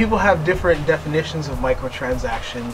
people have different definitions of microtransaction.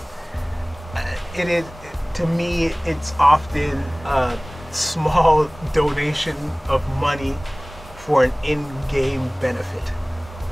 Uh, It is, to me, it's often a small donation of money for an in-game benefit.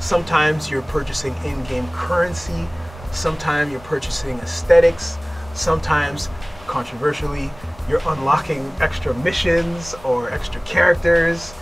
Sometimes you're purchasing in-game currency. Sometimes you're purchasing aesthetics. Sometimes, controversially, you're unlocking extra missions or extra characters.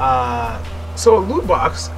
Uh, so a loot box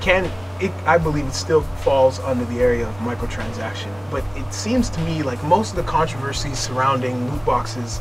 can it, I believe it still falls under the area of microtransaction. But it seems to me like most of the controversy surrounding loot boxes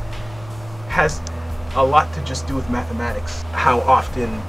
has a lot to just do with mathematics. How often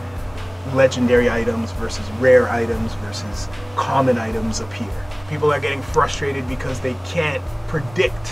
legendary items versus rare items versus common items appear. People are getting frustrated because they can't predict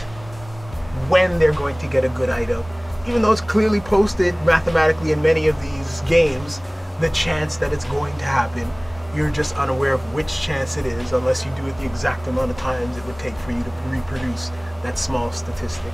when they're going to get a good item. Even though it's clearly posted mathematically in many of these games, the chance that it's going to happen, you're just unaware of which chance it is unless you do it the exact amount of times it would take for you to reproduce that small statistic.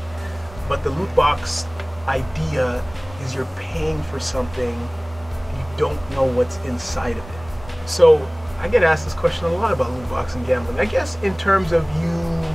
But the loot box idea is you're paying for something you don't know what's inside of it. So I get asked this question a lot about loot box and gambling. I guess in terms of you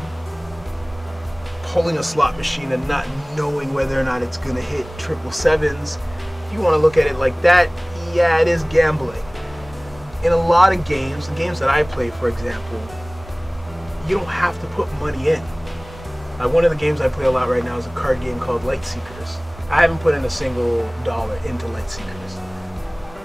pulling a slot machine and not knowing whether or not it's gonna hit triple sevens, if you want to look at it like that, yeah, it is gambling. In a lot of games, the games that I play, for example, you don't have to put money in. Uh, one of the games I play a lot right now is a card game called Lightseekers. I haven't put in a single dollar into Lightseekers.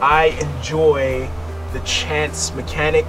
I enjoy the chance mechanic.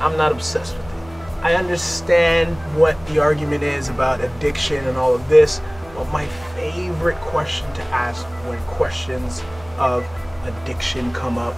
I'm not obsessed with it. I understand what the argument is about addiction and all of this, but my favorite question to ask when questions of addiction come up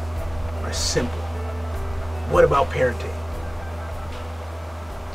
are simple. What about parenting?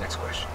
Next question.